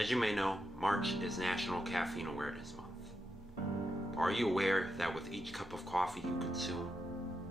As you may know, March is National Caffeine Awareness Month. Are you aware that with each cup of coffee you consume,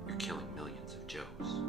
you're killing millions of Joes?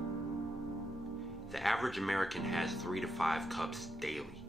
The average American has three to five cups daily.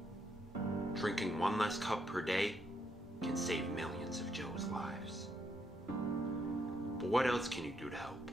Drinking one less cup per day can save millions of Joes' lives. But what else can you do to help?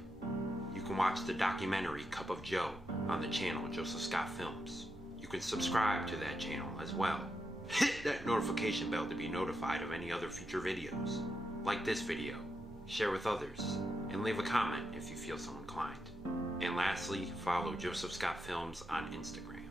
You can watch the documentary Cup of Joe on the channel Joseph Scott Films. You can subscribe to that channel as well. Hit that notification bell to be notified of any other future videos. Like this video, share with others, and leave a comment if you feel so inclined. And lastly, follow Joseph Scott Films on Instagram.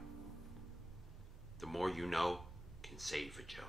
The more you know can save a Joe.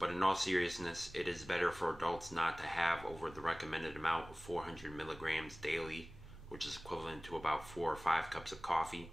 But in all seriousness, it is better for adults not to have over the recommended amount of 400 milligrams daily, which is equivalent to about 4 or 5 cups of coffee.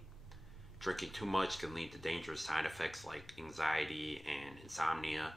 Drinking too much can lead to dangerous side effects like anxiety and insomnia,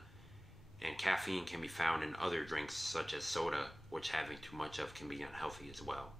and caffeine can be found in other drinks such as soda, which having too much of can be unhealthy as well.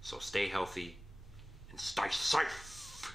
So stay healthy and stay safe!